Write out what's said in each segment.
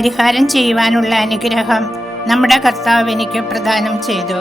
പരിഹാരം ചെയ്യുവാനുള്ള അനുഗ്രഹം നമ്മുടെ കർത്താവ് എനിക്ക് പ്രദാനം ചെയ്തു.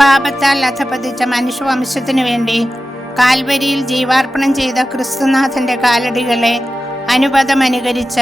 പാപത്താൽ അധപതിച്ച മനുഷ്യവംശത്തിനു വേണ്ടി കാൽവരിയിൽ ജീവാർപ്പണം ചെയ്ത ക്രിസ്തുനാഥന്റെ കാലടികളെ അനുപദമനുകരിച്ച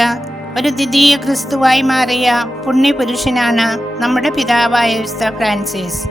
ഒരു ദ്വിതീയ ക്രിസ്തുവായി മാറിയ പുണ്യപുരുഷനാണ് നമ്മുടെ പിതാവായ ഫ്രാൻസിസ്.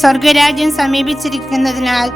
സ്വർഗരാജ്യം സമീപിച്ചിരിക്കുന്നതിനാൽ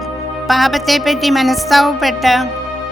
പാപത്തെപ്പറ്റി മനസ്താവപ്പെട്ട്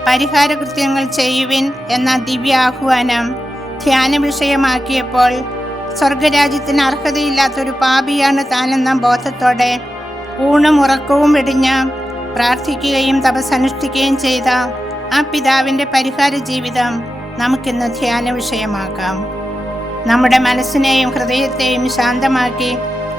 പരിഹാര കൃത്യങ്ങൾ ചെയ്യുവിൻ എന്ന ദിവ്യാഹ്വാനം ധ്യാന വിഷയമാക്കിയപ്പോൾ സ്വർഗരാജ്യത്തിന് അർഹതയില്ലാത്തൊരു പാപിയാണ് താനെന്ന ബോധത്തോടെ ഊണും ഉറക്കവും വെടിഞ്ഞ് പ്രാർത്ഥിക്കുകയും തപസ്സനുഷ്ഠിക്കുകയും ചെയ്ത ആ പിതാവിന്റെ പരിഹാര ജീവിതം നമുക്കിന്ന് ധ്യാന വിഷയമാക്കാം നമ്മുടെ മനസ്സിനെയും ഹൃദയത്തെയും ശാന്തമാക്കി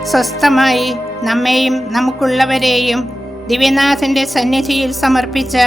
സ്വസ്ഥമായി നമ്മെയും നമുക്കുള്ളവരെയും ദിവ്യനാഥന്റെ സന്നിധിയിൽ സമർപ്പിച്ച്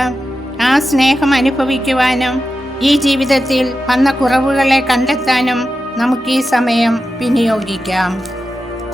ആ സ്നേഹം അനുഭവിക്കുവാനും ഈ ജീവിതത്തിൽ വന്ന കുറവുകളെ കണ്ടെത്താനും നമുക്ക് ഈ സമയം വിനിയോഗിക്കാം.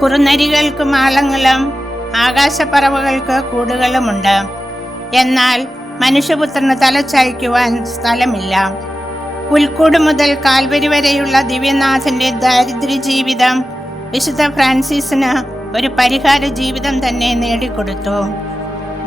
കുറുനരികൾക്ക് മാളങ്ങളും ആകാശപ്പറവുകൾക്ക് കൂടുകളുമുണ്ട്. എന്നാൽ മനുഷ്യപുത്രന് തലച്ചായ്ക്കുവാൻ സ്ഥലമില്ല. പുൽക്കൂട് മുതൽ കാൽവരി വരെയുള്ള ദിവ്യനാഥന്റെ ദാരിദ്ര്യ ജീവിതം വിശുദ്ധ ഫ്രാൻസിസിന് ഒരു പരിഹാര ജീവിതം തന്നെ നേടിക്കൊടുത്തു.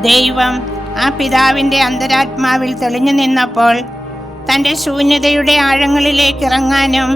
ദൈവം ആ പിതാവിന്റെ അന്തരാത്മാവിൽ തെളിഞ്ഞു നിന്നപ്പോൾ തന്റെ ശൂന്യതയുടെ ആഴങ്ങളിലേക്ക് ഇറങ്ങാനും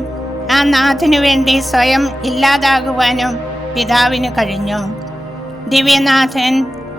ആ നാഥനു വേണ്ടി സ്വയം ഇല്ലാതാകുവാനും പിതാവിന് കഴിഞ്ഞു. ദിവ്യനാഥൻ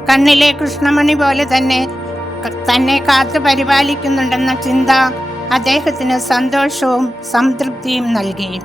കണ്ണിലെ കൃഷ്ണമണി പോലെ തന്നെ തന്നെ കാത്തു പരിപാലിക്കുന്നുണ്ടെന്ന ചിന്ത അദ്ദേഹത്തിന് സന്തോഷവും സംതൃപ്തിയും നൽകി.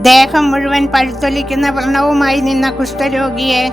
ദേഹം മുഴുവൻ പഴുത്തൊലിക്കുന്ന വ്രണവുമായി നിന്ന കുഷ്ഠരോഗിയെ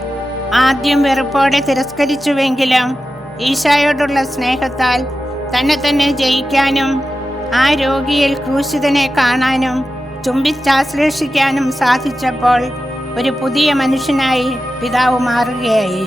ആദ്യം വെറുപ്പോടെ തിരസ്കരിച്ചുവെങ്കിലും ഈശായോടുള്ള സ്നേഹത്താൽ തന്നെ തന്നെ ജയിക്കാനും ആ രോഗിയിൽ ക്രൂശിതനെ കാണാനും ചുംബിച്ചാശ്ലേഷിക്കാനും സാധിച്ചപ്പോൾ ഒരു പുതിയ മനുഷ്യനായി പിതാവ് മാറുകയായി.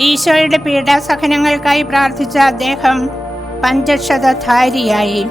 ഈശോയുടെ പീഡാസഹനങ്ങൾക്കായി പ്രാർത്ഥിച്ച അദ്ദേഹം പഞ്ചക്ഷതധാരിയായി.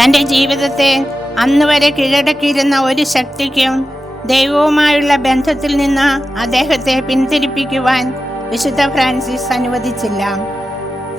തന്റെ ജീവിതത്തെ അന്നുവരെ കീഴടക്കിയിരുന്ന ഒരു ശക്തിക്കും ദൈവവുമായുള്ള ബന്ധത്തിൽ നിന്ന് അദ്ദേഹത്തെ പിന്തിരിപ്പിക്കുവാൻ വിശുദ്ധ ഫ്രാൻസിസ് അനുവദിച്ചില്ല.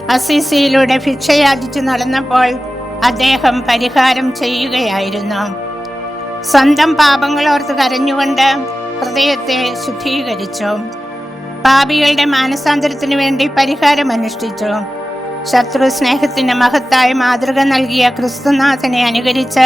അസീസിയിലൂടെ ഭിക്ഷയാചിച്ചു നടന്നപ്പോൾ അദ്ദേഹം പരിഹാരം ചെയ്യുകയായിരുന്നു. സ്വന്തം പാപങ്ങളോർത്ത് കരഞ്ഞുകൊണ്ട് ഹൃദയത്തെ ശുദ്ധീകരിച്ചു. പാപികളുടെ മാനസാന്തരത്തിനു വേണ്ടി പരിഹാരം അനുഷ്ഠിച്ചു. ശത്രു സ്നേഹത്തിന് മഹത്തായ മാതൃക നൽകിയ ക്രിസ്തുനാഥനെ അനുകരിച്ച്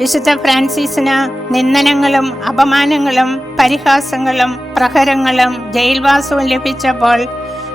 വിശുദ്ധ ഫ്രാൻസിസിന് നിന്ദനങ്ങളും അപമാനങ്ങളും പരിഹാസങ്ങളും പ്രഹരങ്ങളും ജയിൽവാസവും ലഭിച്ചപ്പോൾ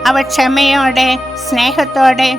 അവ ക്ഷമയോടെ സ്നേഹത്തോടെ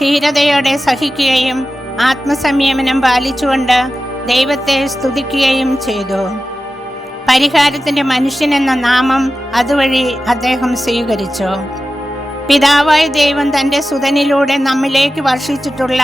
ധീരതയോടെ സഹിക്കുകയും ആത്മസംയമനം പാലിച്ചുകൊണ്ട് ദൈവത്തെ സ്തുതിക്കുകയും ചെയ്തു. പരിഹാരത്തിന്റെ മനുഷ്യൻ എന്ന നാമം അതുവഴി അദ്ദേഹം സ്വീകരിച്ചു. പിതാവായ ദൈവം തന്റെ സുതനിലൂടെ നമ്മിലേക്ക് വർഷിച്ചിട്ടുള്ള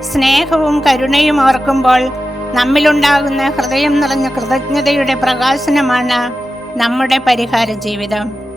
സ്നേഹവും കരുണയും ഓർക്കുമ്പോൾ നമ്മിലുണ്ടാകുന്ന ഹൃദയം നിറഞ്ഞ കൃതജ്ഞതയുടെ പ്രകാശനമാണ് നമ്മുടെ പരിഹാര ജീവിതം.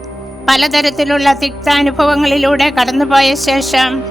പലതരത്തിലുള്ള തിക്താനുഭവങ്ങളിലൂടെ കടന്നുപോയ ശേഷം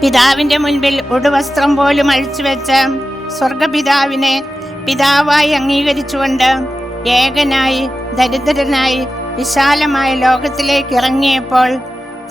പിതാവിന്റെ മുൻപിൽ ഉടുവസ്ത്രം പോലും അഴിച്ചുവെച്ച് സ്വർഗപിതാവിനെ പിതാവായി അംഗീകരിച്ചുകൊണ്ട് ഏകനായി ദരിദ്രനായി വിശാലമായ ലോകത്തിലേക്ക് ഇറങ്ങിയപ്പോൾ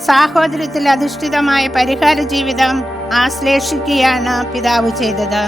സാഹോദര്യത്തിൽ അധിഷ്ഠിതമായ പരിഹാര ജീവിതം ആശ്ലേഷിക്കുകയാണ് പിതാവ് ചെയ്തത്.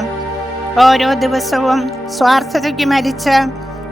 ഓരോ ദിവസവും സ്വാർത്ഥതയ്ക്ക് മരിച്ച്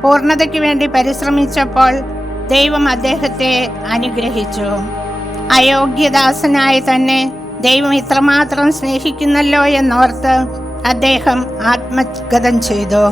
പൂർണതയ്ക്ക് വേണ്ടി പരിശ്രമിച്ചപ്പോൾ ദൈവം അദ്ദേഹത്തെ അനുഗ്രഹിച്ചു. അയോഗ്യദാസനായ തന്നെ ദൈവം ഇത്രമാത്രം സ്നേഹിക്കുന്നല്ലോ എന്നോർത്ത് അദ്ദേഹം ആത്മഗതം ചെയ്തു.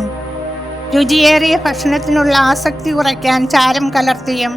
രുചിയേറിയ ഭക്ഷണത്തിനുള്ള ആസക്തി കുറയ്ക്കാൻ ചാരം കലർത്തിയും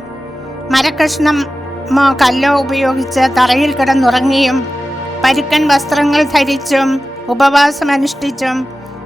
മരക്കഷ്ണമോ കല്ലോ ഉപയോഗിച്ച് തറയിൽ കിടന്നുറങ്ങിയും പരുക്കൻ വസ്ത്രങ്ങൾ ധരിച്ചും ഉപവാസം അനുഷ്ഠിച്ചും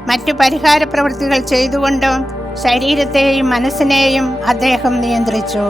മറ്റു പരിഹാര പ്രവൃത്തികൾ ചെയ്തുകൊണ്ടും ശരീരത്തെയും മനസ്സിനെയും അദ്ദേഹം നിയന്ത്രിച്ചു.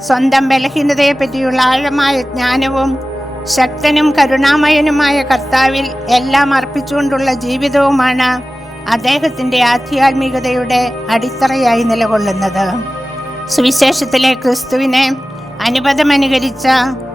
സ്വന്തം ബലഹീനതയെ പറ്റിയുള്ള ആഴമായ ജ്ഞാനവും ശക്തനും കരുണാമയനുമായ കർത്താവിൽ എല്ലാം അർപ്പിച്ചുകൊണ്ടുള്ള ജീവിതവുമാണ് അദ്ദേഹത്തിന്റെ ആധ്യാത്മികതയുടെ അടിത്തറയായി നിലകൊള്ളുന്നത്. സുവിശേഷത്തിലെ ക്രിസ്തുവിനെ അനുപദമനുകരിച്ച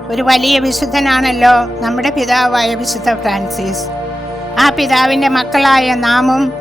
ഒരു വലിയ വിശുദ്ധനാണല്ലോ നമ്മുടെ പിതാവായ വിശുദ്ധ ഫ്രാൻസിസ്. ആ പിതാവിന്റെ മക്കളായ നാമും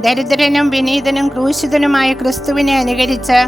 ദരിദ്രനും വിനീതനും ക്രൂശിതനുമായ ക്രിസ്തുവിനെ അനുകരിച്ച്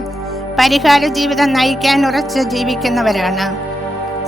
പരിഹാര ജീവിതം നയിക്കാൻ ഉറച്ച് ജീവിക്കുന്നവരാണ്.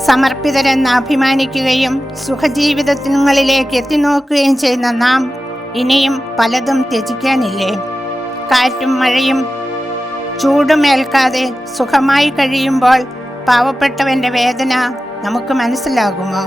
സമർപ്പിതരെന്ന് അഭിമാനിക്കുകയും സുഖജീവിതങ്ങളിലേക്ക് എത്തിനോക്കുകയും ചെയ്യുന്ന നാം ഇനിയും പലതും ത്യജിക്കാനില്ലേ? കാറ്റും മഴയും ചൂടുമേൽക്കാതെ സുഖമായി കഴിയുമ്പോൾ പാവപ്പെട്ടവന്റെ വേദന നമുക്ക് മനസ്സിലാകുമോ?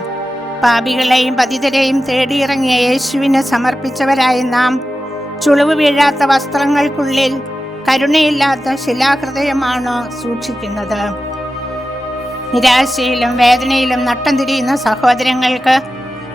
പാപികളെയും പതിതരെയും തേടിയിറങ്ങിയ യേശുവിനെ സമർപ്പിച്ചവരായി നാം ചുളിവ് വീഴാത്ത വസ്ത്രങ്ങൾക്കുള്ളിൽ കരുണയില്ലാത്ത ശിലാഹൃദയമാണോ സൂക്ഷിക്കുന്നത്. നിരാശയിലും വേദനയിലും നട്ടം തിരിയുന്ന സഹോദരങ്ങൾക്ക്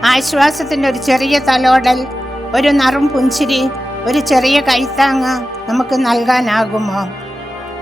ആശ്വാസത്തിന്റെ ഒരു ചെറിയ തലോടൽ ഒരു നറും പുഞ്ചിരി ഒരു ചെറിയ കൈത്താങ്ങ് നമുക്ക് നൽകാനാകുമോ?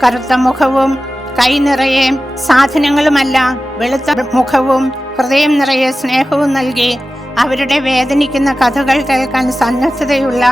കറുത്ത മുഖവും കൈ നിറയെ സാധനങ്ങളുമല്ല വെളുത്ത മുഖവും ഹൃദയം നിറയെ സ്നേഹവും നൽകി അവരുടെ വേദനിക്കുന്ന കഥകൾ കേൾക്കാൻ സന്നദ്ധതയുള്ള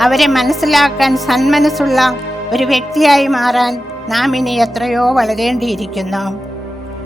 അവരെ മനസ്സിലാക്കാൻ സന്മനസ്സുള്ള ഒരു വ്യക്തിയായി മാറാൻ നാം ഇനി എത്രയോ വളരേണ്ടിയിരിക്കുന്നു.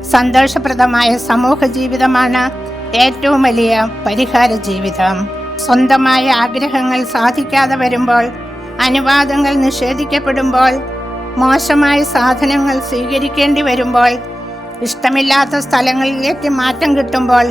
സന്തോഷപ്രദമായ സമൂഹ ജീവിതമാണ് ഏറ്റവും വലിയ പരിഹാര ജീവിതം. സ്വന്തമായ ആഗ്രഹങ്ങൾ സാധിക്കാതെ വരുമ്പോൾ അനുവാദങ്ങൾ നിഷേധിക്കപ്പെടുമ്പോൾ മോശമായ സാധനങ്ങൾ സ്വീകരിക്കേണ്ടി വരുമ്പോൾ ഇഷ്ടമില്ലാത്ത സ്ഥലങ്ങളിലേക്ക് മാറ്റം കിട്ടുമ്പോൾ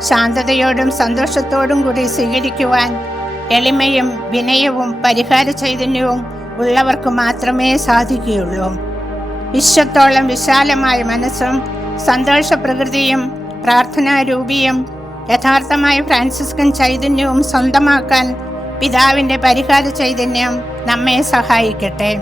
ശാന്തതയോടും സന്തോഷത്തോടും കൂടി സ്വീകരിക്കുവാൻ എളിമയും വിനയവും പരിഹാര ചൈതന്യവും ഉള്ളവർക്ക് മാത്രമേ സാധിക്കുകയുള്ളൂ. വിശ്വത്തോളം വിശാലമായ മനസ്സും സന്തോഷ പ്രകൃതിയും പ്രാർത്ഥനാരൂപിയും യഥാർത്ഥമായ ഫ്രാൻസിസ്കൻ ചൈതന്യവും സ്വന്തമാക്കാൻ പിതാവിന്റെ പരിഹാര ചൈതന്യം നമ്മെ സഹായിക്കട്ടെ.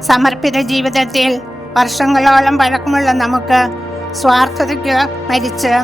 സമർപ്പിത ജീവിതത്തിൽ വർഷങ്ങളോളം പഴക്കമുള്ള നമുക്ക് സ്വാർത്ഥതയ്ക്ക് മരിച്ച്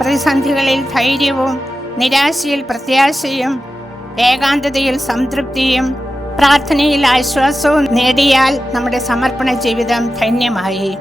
പ്രതിസന്ധികളിൽ ധൈര്യവും നിരാശയിൽ പ്രത്യാശയും ഏകാന്തതയിൽ സംതൃപ്തിയും പ്രാർത്ഥനയിൽ ആശ്വാസവും നേടിയാൽ നമ്മുടെ സമർപ്പണ ജീവിതം ധന്യമായി.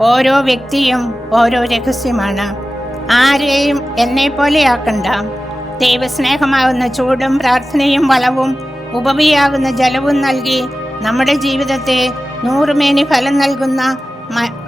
ഓരോ വ്യക്തിയും ഓരോ രഹസ്യമാണ്. ആരെയും എന്നെ പോലെയാക്കണ്ട. ദൈവസ്നേഹമാകുന്ന ചൂടും പ്രാർത്ഥനയും വളവും ഉപവിയാകുന്ന ജലവും നൽകി നമ്മുടെ ജീവിതത്തെ നൂറുമേനി ഫലം നൽകുന്ന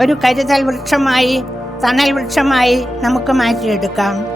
ഒരു കരുതൽ വൃക്ഷമായി തണൽ വൃക്ഷമായി നമുക്ക് മാറ്റിയെടുക്കാം.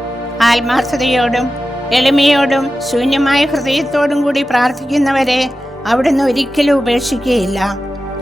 ആത്മാർത്ഥതയോടും എളിമയോടും ശൂന്യമായ ഹൃദയത്തോടും കൂടി പ്രാർത്ഥിക്കുന്നവരെ അവിടുന്ന് ഒരിക്കലും ഉപേക്ഷിക്കുകയില്ല.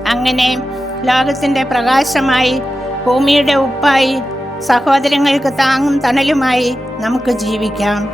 അങ്ങനെ ലോകത്തിന്റെ പ്രകാശമായി ഭൂമിയുടെ ഉപ്പായി സഹോദരങ്ങൾക്ക് താങ്ങും തണലുമായി നമുക്ക് ജീവിക്കാം.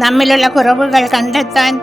നമ്മിലുള്ള കുറവുകൾ കണ്ടെത്താൻ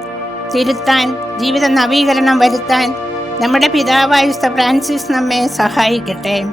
തിരുത്താൻ ജീവിത നവീകരണം വരുത്താൻ നമ്മുടെ പിതാവായ വിശുദ്ധ ഫ്രാൻസിസ് നമ്മെ സഹായിക്കട്ടെ.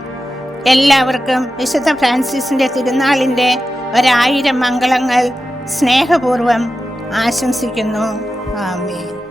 എല്ലാവർക്കും വിശുദ്ധ ഫ്രാൻസിസിന്റെ തിരുനാളിന്റെ ഒരായിരം മംഗളങ്ങൾ സ്നേഹപൂർവം ആശംസിക്കുന്നു. ആമേൻ.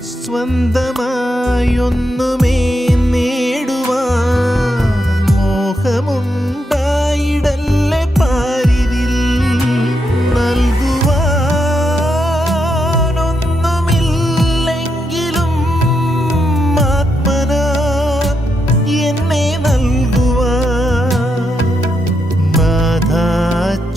സ്വന്തമായൊന്നും